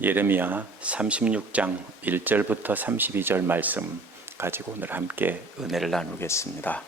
예레미야 36장 1절부터 32절 말씀 가지고 오늘 함께 은혜를 나누겠습니다.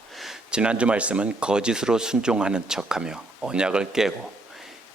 지난주 말씀은 거짓으로 순종하는 척하며 언약을 깨고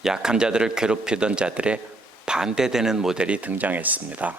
약한 자들을 괴롭히던 자들의 반대되는 모델이 등장했습니다.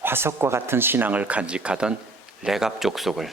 화석과 같은 신앙을 간직하던 레갑 족속을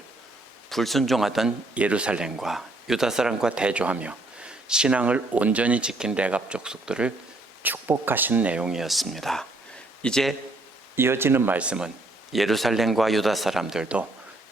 불순종하던 예루살렘과 유다 사람과 대조하며 신앙을 온전히 지킨 레갑 족속들을 축복하신 내용이었습니다. 이제 이어지는 말씀은 예루살렘과 유다 사람들도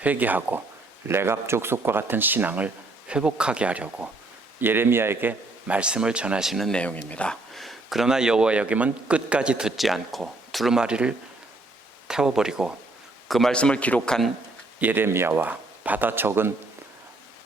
회개하고 레갑 족속과 같은 신앙을 회복하게 하려고 예레미야에게 말씀을 전하시는 내용입니다. 그러나 여호와 여김은 끝까지 듣지 않고 두루마리를 태워버리고 그 말씀을 기록한 예레미야와 받아 적은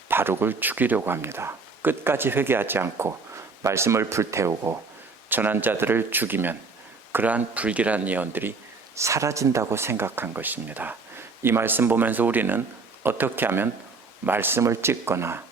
바룩을 죽이려고 합니다. 끝까지 회개하지 않고 말씀을 불태우고 전한 자들을 죽이면 그러한 불길한 예언들이 사라진다고 생각한 것입니다. 이 말씀 보면서 우리는 어떻게 하면 말씀을 찢거나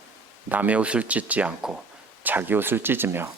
남의 옷을 찢지 않고 자기 옷을 찢으며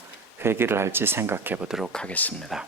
회개를 할지 생각해 보도록 하겠습니다.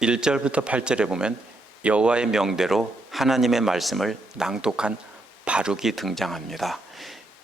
1절부터 8절에 보면 여호와의 명대로 하나님의 말씀을 낭독한 바룩이 등장합니다.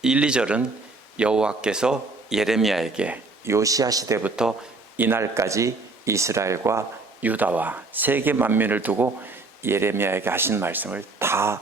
1, 2절은 여호와께서 예레미야에게 요시아 시대부터 이날까지 이스라엘과 유다와 세계 만민을 두고 예레미야에게 하신 말씀을 다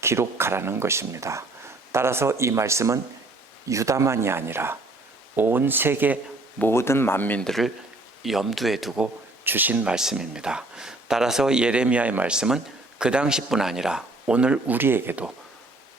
기록하라는 것입니다. 따라서 이 말씀은 유다만이 아니라 온 세계 모든 만민들을 염두에 두고 주신 말씀입니다. 따라서 예레미야의 말씀은 그 당시뿐 아니라 오늘 우리에게도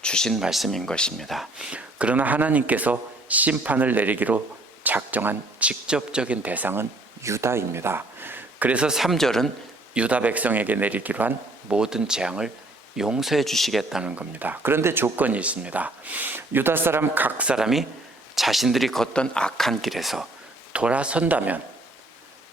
주신 말씀인 것입니다. 그러나 하나님께서 심판을 내리기로 작정한 직접적인 대상은 유다입니다. 그래서 3절은 유다 백성에게 내리기로 한 모든 재앙을 용서해 주시겠다는 겁니다. 그런데 조건이 있습니다. 유다 사람 각 사람이 자신들이 걷던 악한 길에서 돌아선다면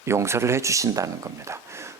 용서를 해 주신다는 겁니다.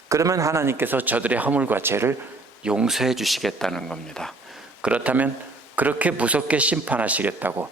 그러면 하나님께서 저들의 허물과 죄를 용서해 주시겠다는 겁니다. 그렇다면 그렇게 무섭게 심판하시겠다고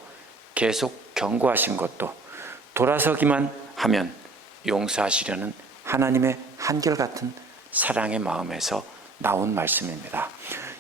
계속 경고하신 것도 돌아서기만 하면 용서하시려는 하나님의 한결같은 사랑의 마음에서 나온 말씀입니다.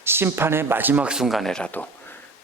심판의 마지막 순간에라도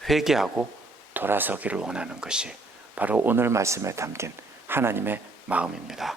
회개하고 돌아서기를 원하는 것이 바로 오늘 말씀에 담긴 하나님의 마음입니다.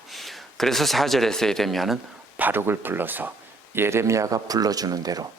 그래서 4절에서 예레미야는 바룩을 불러서 예레미야가 불러주는 대로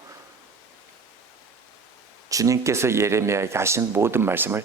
주님께서 예레미야에게 하신 모든 말씀을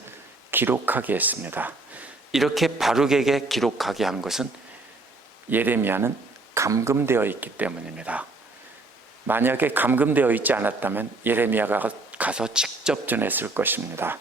기록하게 했습니다. 이렇게 바룩에게 기록하게 한 것은 예레미야는 감금되어 있기 때문입니다. 만약에 감금되어 있지 않았다면 예레미야가 가서 직접 전했을 것입니다.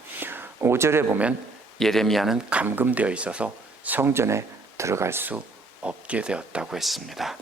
5절에 보면 예레미야는 감금되어 있어서 성전에 들어갈 수 없게 되었다고 했습니다.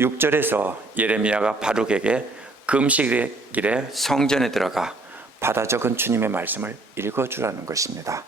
6절에서 예레미야가 바룩에게 금식의 길에 성전에 들어가 받아 적은 주님의 말씀을 읽어주라는 것입니다.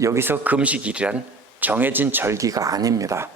여기서 금식일이란 정해진 절기가 아닙니다.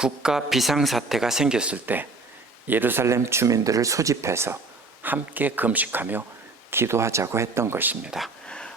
국가 비상사태가 생겼을 때 예루살렘 주민들을 소집해서 함께 금식하며 기도하자고 했던 것입니다.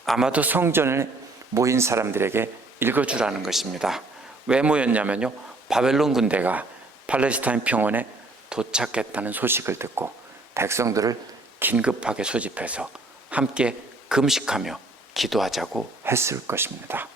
아마도 성전에 모인 사람들에게 읽어주라는 것입니다. 왜 모였냐면요. 바벨론 군대가 팔레스타인 평원에 도착했다는 소식을 듣고 백성들을 긴급하게 소집해서 함께 금식하며 기도하자고 했을 것입니다.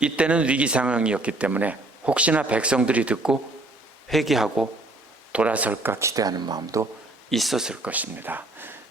이때는 위기 상황이었기 때문에 혹시나 백성들이 듣고 회개하고 돌아설까 기대하는 마음도 있었을 것입니다.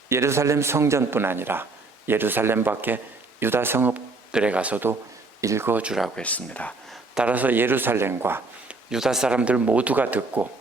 예루살렘 성전뿐 아니라 예루살렘 밖에 유다 성읍들에 가서도 읽어주라고 했습니다. 따라서 예루살렘과 유다 사람들 모두가 듣고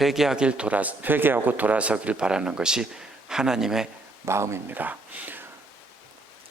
회개하길 돌아 회개하고 돌아서길 바라는 것이 하나님의 마음입니다.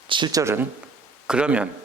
7절은 그러면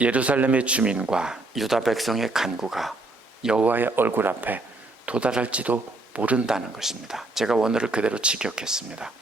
예루살렘의 주민과 유다 백성의 간구가 여호와의 얼굴 앞에 도달할지도 모른다는 것입니다. 제가 원어를 그대로 직역했습니다.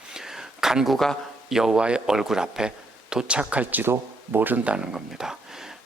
간구가 여호와의 얼굴 앞에 도착할지도 모른다는 겁니다.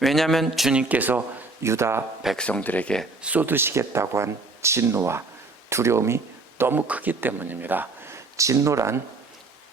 왜냐하면 주님께서 유다 백성들에게 쏟으시겠다고 한 진노와 두려움이 너무 크기 때문입니다. 진노란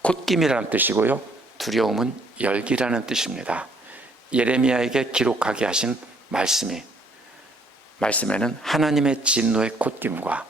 콧김이라는 뜻이고요. 두려움은 열기라는 뜻입니다. 예레미야에게 기록하게 하신 말씀이 말씀에는 하나님의 진노의 콧김과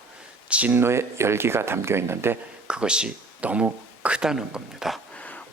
진노의 열기가 담겨 있는데 그것이 너무 크다는 겁니다.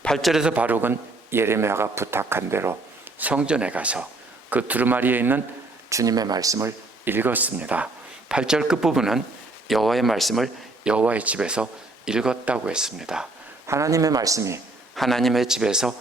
8절에서 바룩은 예레미야가 부탁한 대로 성전에 가서 그 두루마리에 있는 주님의 말씀을 읽었습니다. 8절 끝부분은 여호와의 말씀을 여호와의 집에서 읽었다고 했습니다. 하나님의 말씀이 하나님의 집에서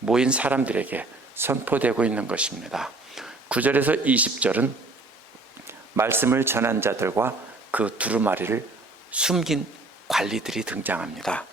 모인 사람들에게 선포되고 있는 것입니다. 9절에서 20절은 말씀을 전한 자들과 그 두루마리를 숨긴 관리들이 등장합니다.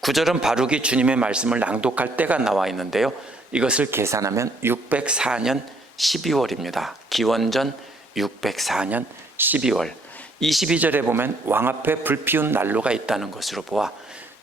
9절은 바룩이 주님의 말씀을 낭독할 때가 나와 있는데요. 이것을 계산하면 604년 12월입니다. 기원전 604년 12월. 22절에 보면 왕 앞에 불 피운 난로가 있다는 것으로 보아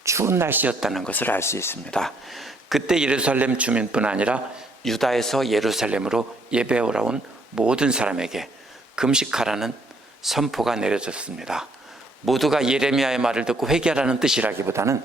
추운 날씨였다는 것을 알 수 있습니다. 그때 예루살렘 주민뿐 아니라 유다에서 예루살렘으로 예배 오라 온 모든 사람에게 금식하라는 선포가 내려졌습니다. 모두가 예레미야의 말을 듣고 회개하라는 뜻이라기보다는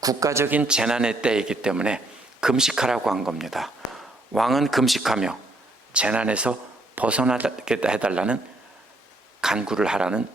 국가적인 재난의 때이기 때문에 금식하라고 한 겁니다. 왕은 금식하며 재난에서 벗어나게 해달라는 간구를 하라는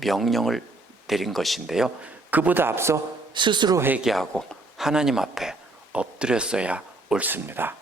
명령을 내린 것인데요. 그보다 앞서 스스로 회개하고 하나님 앞에 엎드렸어야 옳습니다.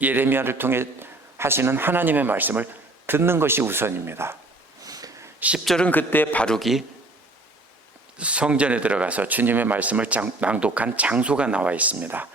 예레미야를 통해 하시는 하나님의 말씀을 듣는 것이 우선입니다. 10절은 그때 바룩이 성전에 들어가서 주님의 말씀을 낭독한 장소가 나와 있습니다.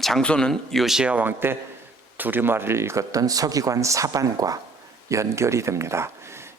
장소는 요시야 왕 때 두루마리를 읽었던 서기관 사반과 연결이 됩니다.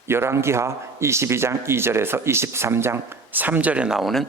열왕기하 22장 2절에서 23장 3절에 나오는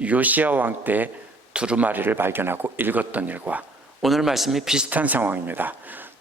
요시야 왕 때 두루마리를 발견하고 읽었던 일과 오늘 말씀이 비슷한 상황입니다.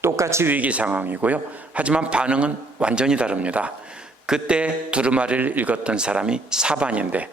똑같이 위기 상황이고요. 하지만 반응은 완전히 다릅니다. 그때 두루마리를 읽었던 사람이 사반인데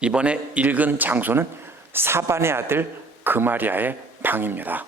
이번에 읽은 장소는 사반의 아들 그마리아의 방입니다.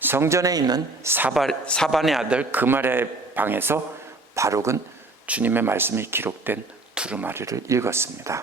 성전에 있는 사반의 아들 그마리아의 방에서 바룩은 주님의 말씀이 기록된 두루마리를 읽었습니다.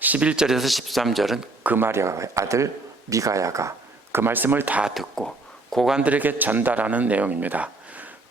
11절에서 13절은 그마리아의 아들 미가야가 그 말씀을 다 듣고 고관들에게 전달하는 내용입니다.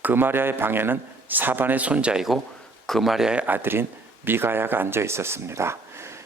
그마리아의 방에는 사반의 손자이고 그마리아의 아들인 미가야가 앉아 있었습니다.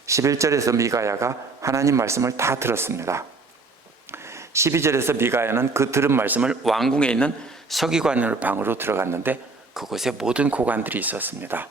11절에서 미가야가 하나님 말씀을 다 들었습니다. 12절에서 미가야는 그 들은 말씀을 왕궁에 있는 서기관으로 방으로 들어갔는데 그곳에 모든 고관들이 있었습니다.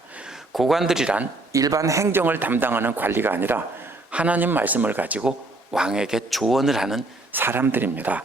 고관들이란 일반 행정을 담당하는 관리가 아니라 하나님 말씀을 가지고 왕에게 조언을 하는 사람들입니다.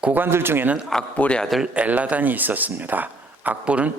고관들 중에는 악볼의 아들 엘라단이 있었습니다. 악볼은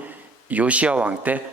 요시아 왕 때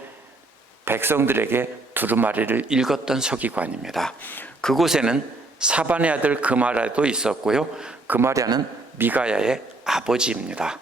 백성들에게 두루마리를 읽었던 서기관입니다. 그곳에는 사반의 아들 그마라도 있었고요. 그마리아는 미가야의 아버지입니다.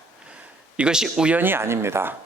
이것이 우연이 아닙니다.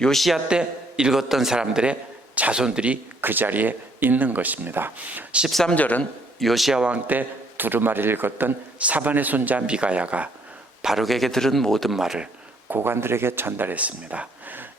요시아 때 읽었던 사람들의 자손들이 그 자리에 있는 것입니다. 13절은 요시아 왕때 두루마리를 읽었던 사반의 손자 미가야가 바룩에게 들은 모든 말을 고관들에게 전달했습니다.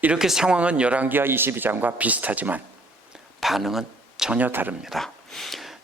이렇게 상황은 열왕기하 22장과 비슷하지만 반응은 전혀 다릅니다.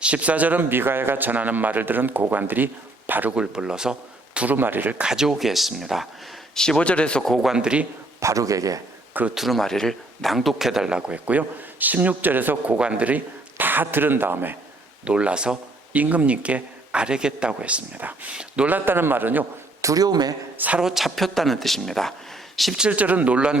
14절은 미가야가 전하는 말을 들은 고관들이 바룩을 불러서 두루마리를 가져오게 했습니다. 15절에서 고관들이 바룩에게 그 두루마리를 낭독해 달라고 했고요. 16절에서 고관들이 다 들은 다음에 놀라서 임금님께 아뢰겠다고 했습니다. 놀랐다는 말은요. 두려움에 사로잡혔다는 뜻입니다. 17절은 놀란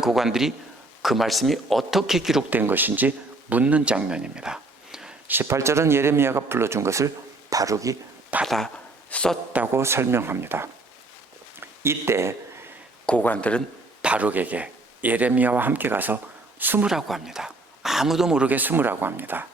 고관들이 그 말씀이 어떻게 기록된 것인지 묻는 장면입니다. 18절은 예레미야가 불러준 것을 바룩이 받아 썼다고 설명합니다. 이때 고관들은 바룩에게 예레미야와 함께 가서 숨으라고 합니다. 아무도 모르게 숨으라고 합니다.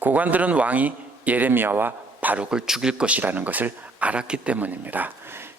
고관들은 왕이 예레미야와 바룩을 죽일 것이라는 것을 알았기 때문입니다.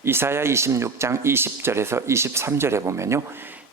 이사야 26장 20절에서 23절에 보면요.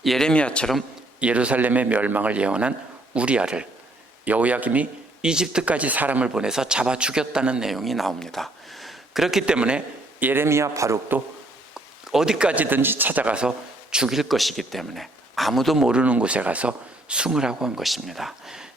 예레미야처럼 예루살렘의 멸망을 예언한 우리아를 여호야김이 이집트까지 사람을 보내서 잡아 죽였다는 내용이 나옵니다. 그렇기 때문에 예레미야 바룩도 어디까지든지 찾아가서 죽일 것이기 때문에 아무도 모르는 곳에 가서 숨으라고 한 것입니다.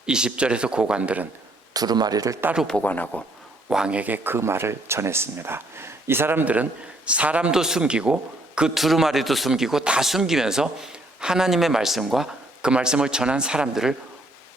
20절에서 고관들은 두루마리를 따로 보관하고 왕에게 그 말을 전했습니다. 이 사람들은 사람도 숨기고 그 두루마리도 숨기고 다 숨기면서 하나님의 말씀과 그 말씀을 전한 사람들을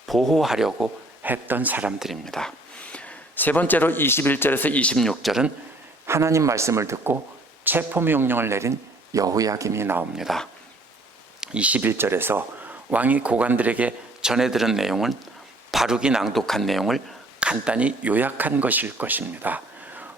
보호하려고 했던 사람들입니다. 세 번째로 21절에서 26절은 하나님 말씀을 듣고 체포 명령을 내린 여호야김이 나옵니다. 21절에서 왕이 고관들에게 전해 들은 내용은 바룩이 낭독한 내용을 간단히 요약한 것일 것입니다.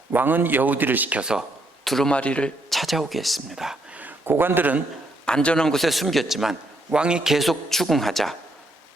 왕은 여우디를 시켜서 두루마리를 찾아오게 했습니다. 고관들은 안전한 곳에 숨겼지만 왕이 계속 추궁하자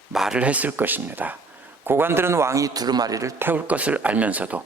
말을 했을 것입니다. 고관들은 왕이 두루마리를 태울 것을 알면서도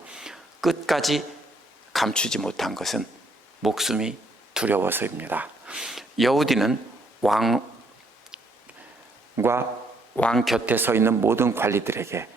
끝까지 감추지 못한 것은 목숨이 두려워서입니다. 여우디는 왕과 왕 곁에 서 있는 모든 관리들에게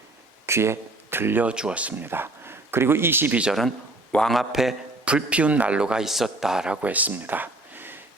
귀에 들려주었습니다. 그리고 22절은 왕 앞에 불피운 난로가 있었다라고 했습니다.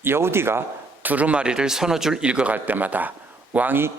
여우디가 두루마리를 서너 줄 읽어갈 때마다 왕이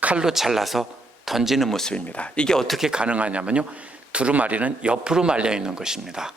칼로 잘라서 던지는 모습입니다. 이게 어떻게 가능하냐면요. 두루마리는 옆으로 말려 있는 것입니다.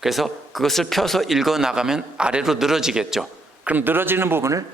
그래서 그것을 펴서 읽어 나가면 아래로 늘어지겠죠. 그럼 늘어지는 부분을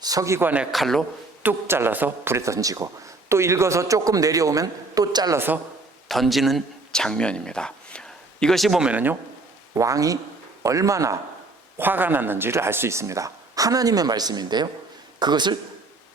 서기관의 칼로 뚝 잘라서 불에 던지고 또 읽어서 조금 내려오면 또 잘라서 던지는 장면입니다. 이것이 보면은요, 왕이 얼마나 화가 났는지를 알 수 있습니다. 하나님의 말씀인데요. 그것을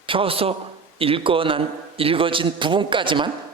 펴서 읽어난, 읽어진 부분까지만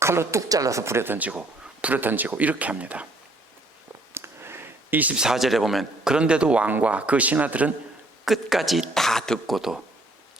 칼로 뚝 잘라서 불에 던지고, 불에 던지고, 이렇게 합니다. 24절에 보면, 그런데도 왕과 그 신하들은 끝까지 다 듣고도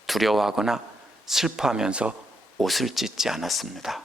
두려워하거나 슬퍼하면서 옷을 찢지 않았습니다.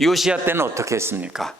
요시야 때는 어떻게 했습니까?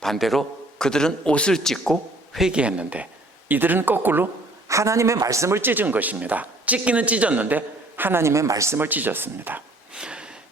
반대로 그들은 옷을 찢고 회개했는데 이들은 거꾸로 하나님의 말씀을 찢은 것입니다. 찢기는 찢었는데 하나님의 말씀을 찢었습니다.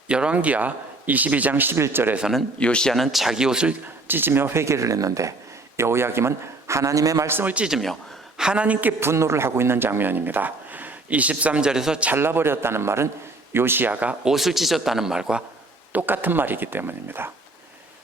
열왕기야 22장 11절에서는 요시야는 자기 옷을 찢으며 회개를 했는데 여호야김은 하나님의 말씀을 찢으며 하나님께 분노를 하고 있는 장면입니다. 23절에서 잘라버렸다는 말은 요시야가 옷을 찢었다는 말과 똑같은 말이기 때문입니다.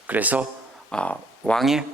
그래서 아, 왕의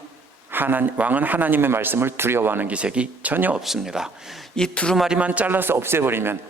하나, 왕은 하나님의 말씀을 두려워하는 기색이 전혀 없습니다. 이 두루마리만 잘라서 없애버리면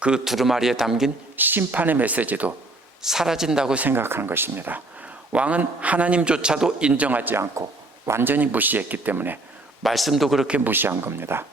그 두루마리에 담긴 심판의 메시지도 사라진다고 생각하는 것입니다. 왕은 하나님조차도 인정하지 않고 완전히 무시했기 때문에 말씀도 그렇게 무시한 겁니다.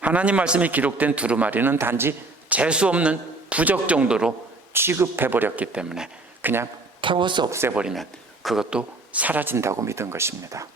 하나님 말씀이 기록된 두루마리는 단지 재수 없는 부적 정도로 취급해버렸기 때문에 그냥 태워서 없애버리면 그것도 사라진다고 믿은 것입니다.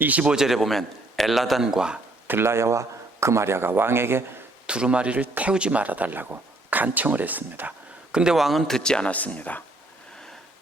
25절에 보면 엘라단과 들라야와 그마리아가 왕에게 두루마리를 태우지 말아달라고 간청을 했습니다. 근데 왕은 듣지 않았습니다.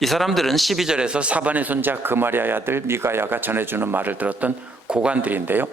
이 사람들은 12절에서 사반의 손자 그마리아의 아들 미가야가 전해주는 말을 들었던 고관들인데요.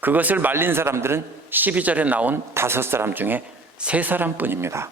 그것을 말린 사람들은 12절에 나온 다섯 사람 중에 세 사람뿐입니다.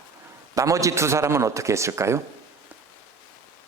나머지 두 사람은 어떻게 했을까요?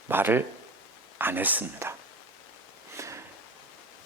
말을 안 했습니다.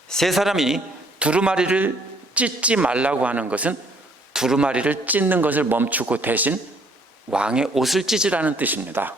세 사람이 두루마리를 찢지 말라고 하는 것은 두루마리를 찢는 것을 멈추고 대신 왕의 옷을 찢으라는 뜻입니다.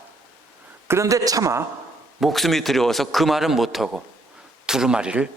그런데 차마 목숨이 두려워서 그 말은 못하고 두루마리를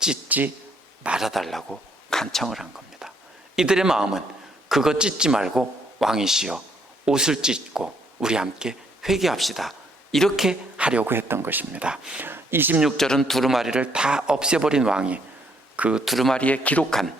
찢지 말아달라고 간청을 한 겁니다. 이들의 마음은 그거 찢지 말고 왕이시여 옷을 찢고 우리 함께 회개합시다. 이렇게 하려고 했던 것입니다. 26절은 두루마리를 다 없애버린 왕이 그 두루마리에 기록한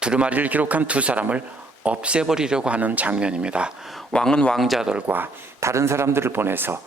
두루마리를 기록한 두 사람을 없애버리려고 하는 장면입니다. 왕은 왕자들과 다른 사람들을 보내서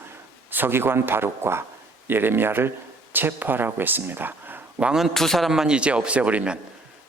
서기관 바룩과 예레미야를 체포하라고 했습니다. 왕은 두 사람만 이제 없애버리면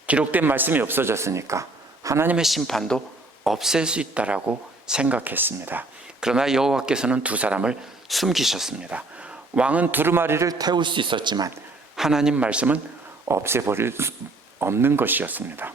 기록된 말씀이 없어졌으니까 하나님의 심판도 없앨 수 있다라고 생각했습니다. 그러나 여호와께서는 두 사람을 숨기셨습니다. 왕은 두루마리를 태울 수 있었지만 하나님 말씀은 없애버릴 수 없는 것이었습니다.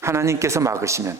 하나님께서 막으시면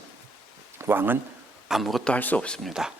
왕은 아무것도 할 수 없습니다.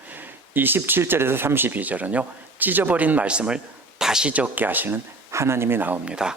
27절에서 32절은요, 찢어버린 말씀을 다시 적게 하시는 하나님이 나옵니다.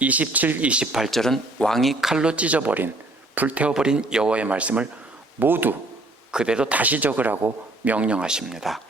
27, 28절은 왕이 칼로 찢어버린, 불태워버린 여호와의 말씀을 모두 그대로 다시 적으라고 명령하십니다.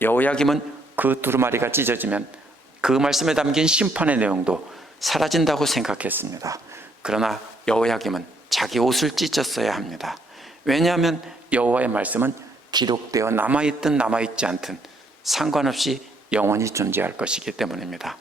여호야김은 그 두루마리가 찢어지면 그 말씀에 담긴 심판의 내용도 사라진다고 생각했습니다. 그러나 여호야김은 자기 옷을 찢었어야 합니다. 왜냐하면 여호와의 말씀은 기록되어 남아있든 남아있지 않든 상관없이 영원히 존재할 것이기 때문입니다.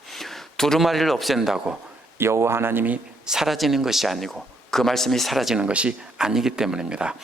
두루마리를 없앤다고 여호와 하나님이 사라지는 것이 아니고 그 말씀이 사라지는 것이 아니기 때문입니다.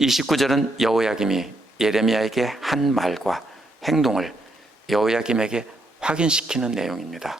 29절은 여호야김이 예레미야에게 한 말과 행동을 여호야김에게 확인시키는 내용입니다.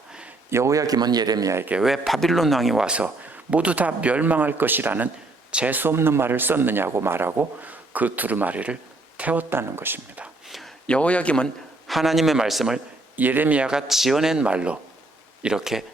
여호야김은 예레미야에게 왜 바빌론 왕이 와서 모두 다 멸망할 것이라는 재수 없는 말을 썼느냐고 말하고 그 두루마리를 태웠다는 것입니다. 여호야김은 하나님의 말씀을 예레미야가 지어낸 말로 이렇게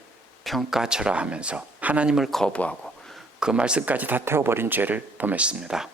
평가절하 하면서 하나님을 거부하고 그 말씀까지 다 태워버린 죄를 범했습니다.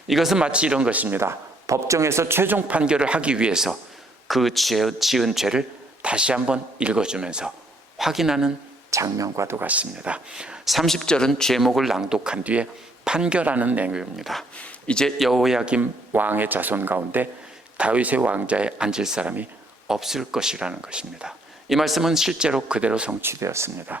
이것은 마치 이런 것입니다. 법정에서 최종 판결을 하기 위해서 그 지은 죄를 다시 한번 읽어주면서 확인하는 장면과도 같습니다. 30절은 죄목을 낭독한 뒤에 판결하는 내용입니다. 이제 여호야김 왕의 자손 가운데 다윗의 왕자에 앉을 사람이 없을 것이라는 것입니다. 이 말씀은 실제로 그대로 성취되었습니다.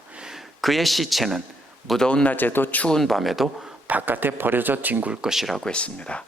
그의 시체는 무더운 낮에도 추운 밤에도 바깥에 버려져 뒹굴 것이라고 했습니다.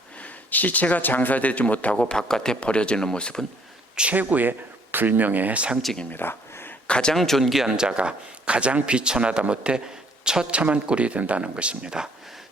시체가 장사되지 못하고 바깥에 버려지는 모습은 최고의 불명예의 상징입니다. 가장 존귀한 자가 가장 비천하다 못해 처참한 꼴이 된다는 것입니다.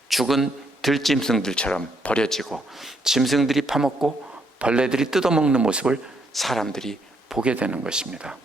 죽은 들짐승들처럼 버려지고 짐승들이 파먹고 벌레들이 뜯어먹는 모습을 사람들이 보게 되는 것입니다.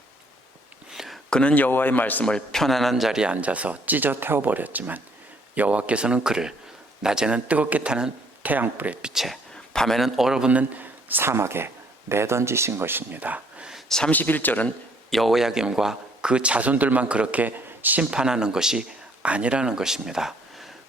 그는 여호와의 말씀을 편안한 자리에 앉아서 찢어 태워버렸지만 여호와께서는 그를 낮에는 뜨겁게 타는 태양불의 빛에 밤에는 얼어붙는 사막에 내던지신 것입니다. 31절은 여호야김과 그 자손들만 그렇게 심판하는 것이 아니라는 것입니다.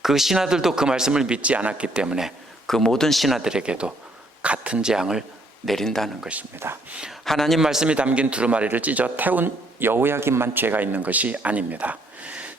그 신하들도 그 말씀을 믿지 않았기 때문에 그 모든 신하들에게도 같은 재앙을 내린다는 것입니다. 하나님 말씀이 담긴 두루마리를 찢어 태운 여호야김만 죄가 있는 것이 아닙니다.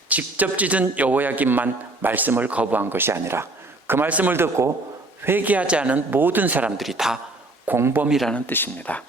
직접 찢은 여호야김만 말씀을 거부한 것이 아니라 그 말씀을 듣고 회개하지 않은 모든 사람들이 다 공범이라는 뜻입니다.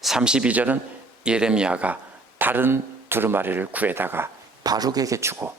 32절은 예레미야가 다른 두루마리를 구해다가 바룩에게 주고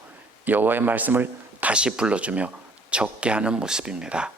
여호와의 말씀을 다시 불러주며 적게 하는 모습입니다.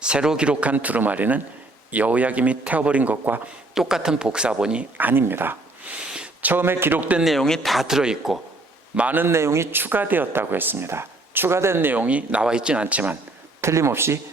새로 기록한 두루마리는 여호야김이 태워버린 것과 똑같은 복사본이 아닙니다. 처음에 기록된 내용이 다 들어있고 많은 내용이 추가되었다고 했습니다. 추가된 내용이 나와 있진 않지만 틀림없이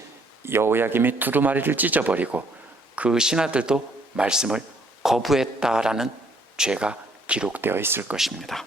여호야김이 두루마리를 찢어버리고 그 신하들도 말씀을 거부했다라는 죄가 기록되어 있을 것입니다.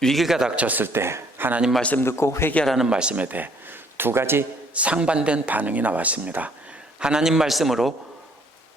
위기가 닥쳤을 때 하나님 말씀 듣고 회개하라는 말씀에 대해 두 가지 상반된 반응이 나왔습니다. 하나님 말씀으로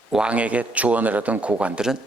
왕에게 조언을 하던 고관들은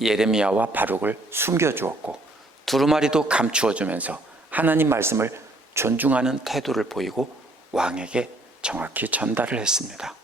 예레미야와 바룩을 숨겨주었고 두루마리도 감추어 주면서 하나님 말씀을 존중하는 태도를 보이고 왕에게 정확히 전달을 했습니다.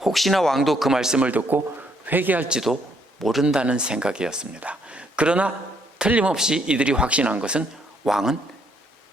혹시나 왕도 그 말씀을 듣고 회개할지도 모른다는 생각이었습니다. 그러나 틀림없이 이들이 확신한 것은 왕은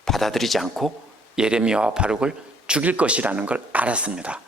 받아들이지 않고 예레미야와 바룩을 죽일 것이라는 걸 알았습니다.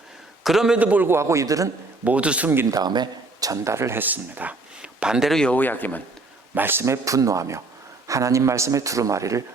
그럼에도 불구하고 이들은 모두 숨긴 다음에 전달을 했습니다. 반대로 여호야김은 말씀에 분노하며 하나님 말씀의 두루마리를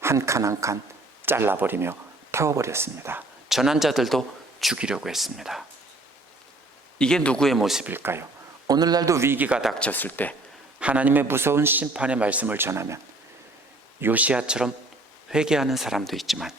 한 칸 한 칸 잘라버리며 태워버렸습니다. 전한 자들도 죽이려고 했습니다. 이게 누구의 모습일까요? 오늘날도 위기가 닥쳤을 때 하나님의 무서운 심판의 말씀을 전하면 요시아처럼 회개하는 사람도 있지만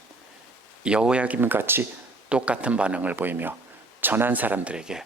여호야김 같이 똑같은 반응을 보이며 전한 사람들에게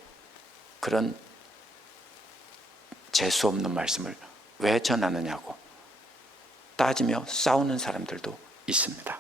그런 재수 없는 말씀을 왜 전하느냐고 따지며 싸우는 사람들도 있습니다.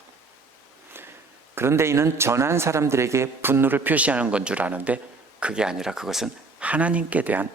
그런데 이는 전한 사람들에게 분노를 표시하는 건 줄 아는데 그게 아니라 그것은 하나님께 대한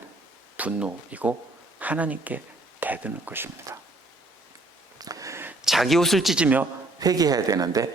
분노이고 하나님께 대드는 것입니다. 자기 옷을 찢으며 회개해야 되는데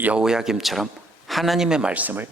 여호야김처럼 하나님의 말씀을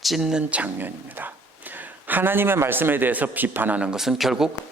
찢는 장면입니다. 하나님의 말씀에 대해서 비판하는 것은 결국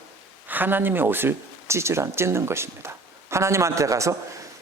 하나님의 옷을 찢으란 찢는 것입니다. 하나님한테 가서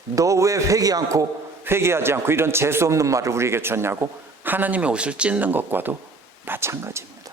너 왜 회개 않고 회개하지 않고 이런 재수 없는 말을 우리에게 줬냐고 하나님의 옷을 찢는 것과도 마찬가지입니다.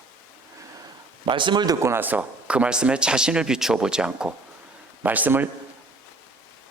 말씀을 듣고 나서 그 말씀에 자신을 비추어 보지 않고 말씀을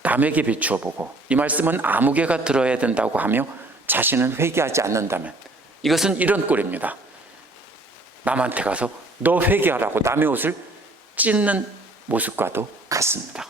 남에게 비추어 보고 이 말씀은 아무개가 들어야 된다고 하며 자신은 회개하지 않는다면 이것은 이런 꼴입니다. 남한테 가서 너 회개하라고 남의 옷을 찢는 모습과도 같습니다.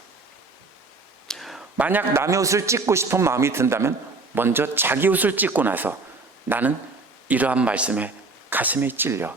만약 남의 옷을 찢고 싶은 마음이 든다면 먼저 자기 옷을 찢고 나서 나는 이러한 말씀에 가슴이 찔려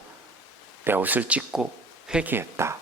내 옷을 찢고 회개했다.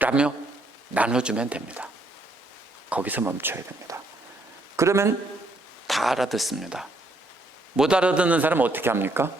라며 나눠주면 됩니다. 거기서 멈춰야 됩니다. 그러면 다 알아듣습니다. 못 알아듣는 사람은 어떻게 합니까?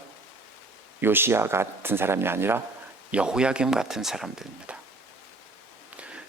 요시야 같은 사람이 아니라 여호야김 같은 사람들입니다.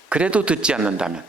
그래도 듣지 않는다면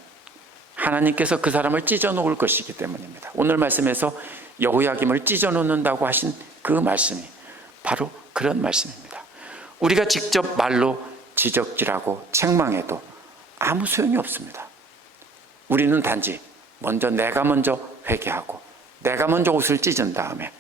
하나님께서 그 사람을 찢어 놓을 것이기 때문입니다. 오늘 말씀에서 여호야김을 찢어 놓는다고 하신 그 말씀이 바로 그런 말씀입니다. 우리가 직접 말로 지적질하고 책망해도 아무 소용이 없습니다. 우리는 단지 먼저 내가 먼저 회개하고 내가 먼저 옷을 찢은 다음에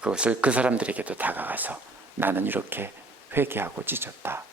그것을 그 사람들에게도 다가가서 나는 이렇게 회개하고 찢었다.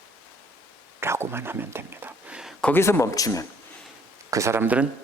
라고만 하면 됩니다. 거기서 멈추면 그 사람들은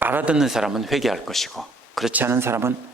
알아듣는 사람은 회개할 것이고 그렇지 않은 사람은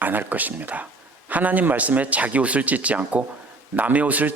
안 할 것입니다. 하나님 말씀에 자기 옷을 찢지 않고 남의 옷을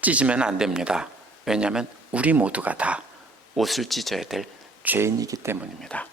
찢으면 안 됩니다. 왜냐하면 우리 모두가 다 옷을 찢어야 될 죄인이기 때문입니다.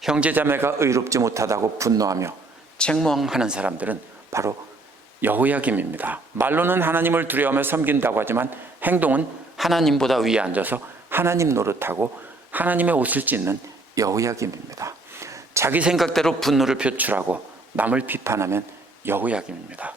형제자매가 의롭지 못하다고 분노하며 책망하는 사람들은 바로 여호야김입니다. 말로는 하나님을 두려워하며 섬긴다고 하지만 행동은 하나님보다 위에 앉아서 하나님 노릇하고 하나님의 옷을 찢는 여호야김입니다. 자기 생각대로 분노를 표출하고 남을 비판하면 여호야김입니다.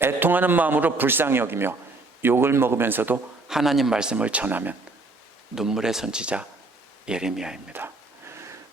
애통하는 마음으로 불쌍히 여기며 욕을 먹으면서도 하나님 말씀을 전하면 눈물의 선지자 예레미야입니다.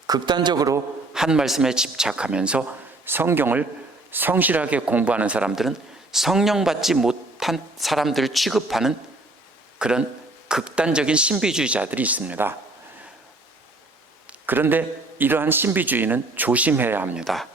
극단적으로 한 말씀에 집착하면서 성경을 성실하게 공부하는 사람들은 성령 받지 못한 사람들을 취급하는 그런 극단적인 신비주의자들이 있습니다. 그런데 이러한 신비주의는 조심해야 합니다.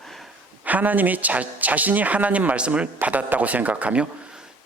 하나님이 자, 자신이 하나님 말씀을 받았다고 생각하며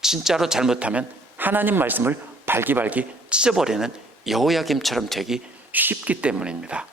진짜로 잘못하면 하나님 말씀을 발기발기 찢어버리는 여호야김처럼 되기 쉽기 때문입니다.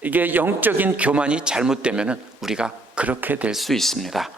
이게 영적인 교만이 잘못되면 우리가 그렇게 될 수 있습니다.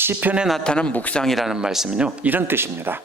시편에 나타난 묵상이라는 말씀은요 이런 뜻입니다.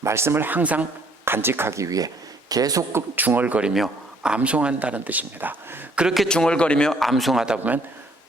말씀을 항상 간직하기 위해 계속 중얼거리며 암송한다는 뜻입니다. 그렇게 중얼거리며 암송하다 보면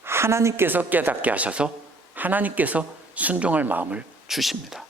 하나님께서 깨닫게 하셔서 하나님께서 순종할 마음을 주십니다.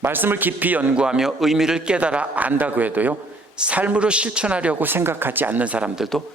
말씀을 깊이 연구하며 의미를 깨달아 안다고 해도요, 삶으로 실천하려고 생각하지 않는 사람들도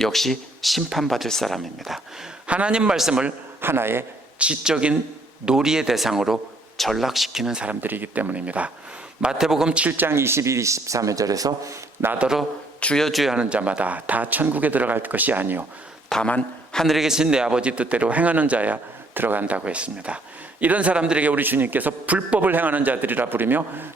역시 심판받을 사람입니다. 하나님 말씀을 하나의 지적인 놀이의 대상으로 전락시키는 사람들이기 때문입니다. 마태복음 7장 21, 23절에서 나더러 주여 주여 하는 자마다 다 천국에 들어갈 것이 아니요 다만 하늘에 계신 내 아버지 뜻대로 행하는 자야 들어간다고 했습니다. 이런 사람들에게 우리 주님께서 불법을 행하는 자들이라 부르며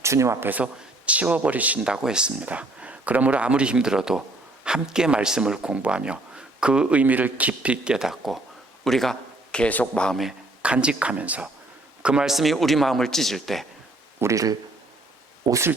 주님 앞에서 치워버리신다고 했습니다. 그러므로 아무리 힘들어도 함께 말씀을 공부하며 그 의미를 깊이 깨닫고 우리가 계속 마음에 간직하면서 그 말씀이 우리 마음을 찢을 때 우리를 옷을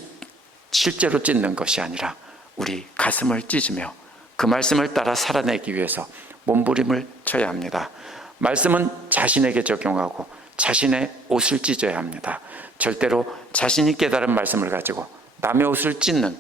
실제로 찢는 것이 아니라 우리 가슴을 찢으며 그 말씀을 따라 살아내기 위해서 몸부림을 쳐야 합니다. 말씀은 자신에게 적용하고 자신의 옷을 찢어야 합니다. 절대로 자신이 깨달은 말씀을 가지고 남의 옷을 찢는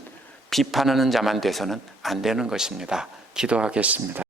비판하는 자만 돼서는 안 되는 것입니다. 기도하겠습니다.